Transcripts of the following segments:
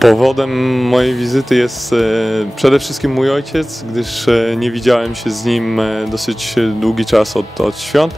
Powodem mojej wizyty jest e, przede wszystkim mój ojciec, gdyż e, nie widziałem się z nim e, dosyć długi czas od, od świąt.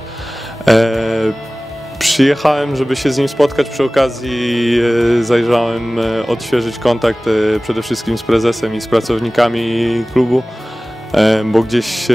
Przyjechałem, żeby się z nim spotkać. Przy okazji zajrzałem odświeżyć kontakt przede wszystkim z prezesem i z pracownikami klubu, bo gdzieś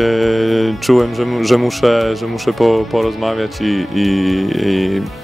czułem, że, że muszę, że muszę po, porozmawiać i, i,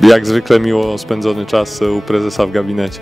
i jak zwykle miło spędzony czas u prezesa w gabinecie.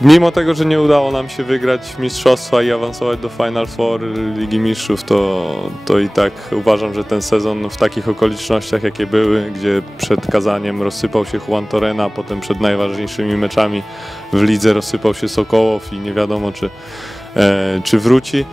Mimo tego, że nie udało nam się wygrać mistrzostwa i awansować do Final Four Ligi Mistrzów, to, to i tak uważam, że ten sezon w takich okolicznościach, jakie były, gdzie przed Kazaniem rozsypał się Juan Torena, a potem przed najważniejszymi meczami w lidze rozsypał się Sokołow i nie wiadomo, czy, e, czy wróci.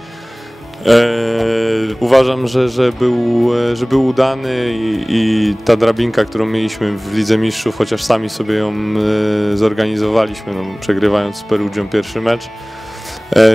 E, uważam, że, że, był, e, że był udany i, i ta drabinka, którą mieliśmy w Lidze Mistrzów, chociaż sami sobie ją e, zorganizowaliśmy, no, przegrywając z Perugią pierwszy mecz.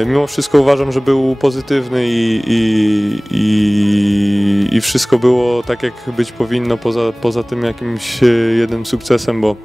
Mimo wszystko uważam, że był pozytywny i, i, i, i wszystko było tak, jak być powinno, poza, poza tym jakimś jednym sukcesem, bo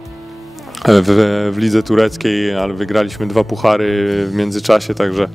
w, w lidze tureckiej, ale wygraliśmy dwa puchary w międzyczasie, także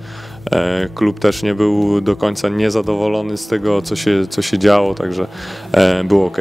e, klub też nie był do końca niezadowolony z tego, co się, co się działo, także e, było ok.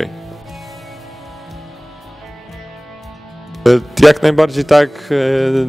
Jak najbardziej tak,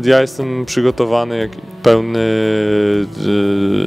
e, ja jestem przygotowany, pełny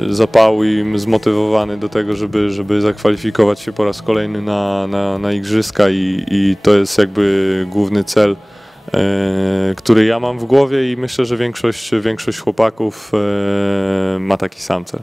e, zapału i zmotywowany do tego, żeby, żeby zakwalifikować się po raz kolejny na, na, na igrzyska i, i to jest jakby główny cel e, który ja mam w głowie i myślę, że większość, większość chłopaków e, ma taki sam cel.